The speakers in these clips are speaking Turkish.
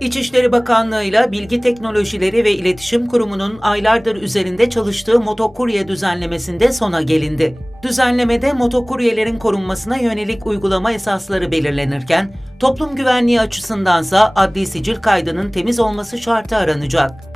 İçişleri Bakanlığı ile Bilgi Teknolojileri ve İletişim Kurumu'nun aylardır üzerinde çalıştığı motokurye düzenlemesinde sona gelindi. Düzenlemede motokuryelerin korunmasına yönelik uygulama esasları belirlenirken, toplum güvenliği açısındansa adli sicil kaydının temiz olması şartı aranacak.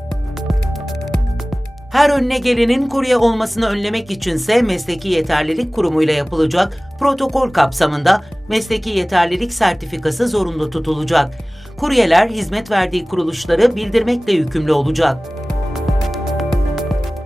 Her önüne gelenin kurye olmasını önlemek içinse Mesleki Yeterlilik Kurumu ile yapılacak protokol kapsamında mesleki yeterlilik sertifikası zorunlu tutulacak. Kuryeler hizmet verdiği kuruluşları bildirmekle yükümlü olacak.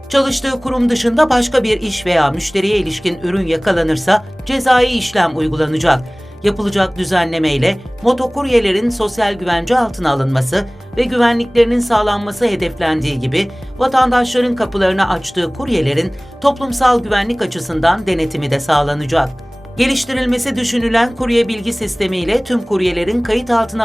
Çalıştığı kurum dışında başka bir iş veya müşteriye ilişkin ürün yakalanırsa cezai işlem uygulanacak. Yapılacak düzenlemeyle motokuryelerin sosyal güvence altına alınması ve güvenliklerinin sağlanması hedeflendiği gibi vatandaşların kapılarını açtığı kuryelerin toplumsal güvenlik açısından denetimi de sağlanacak. Geliştirilmesi düşünülen kurye bilgi sistemi ile tüm kuryelerin kayıt altına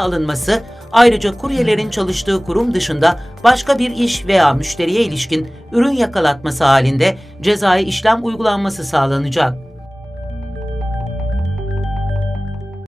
alınması, ayrıca kuryelerin çalıştığı kurum dışında başka bir iş veya müşteriye ilişkin ürün yakalatması halinde cezai işlem uygulanması sağlanacak.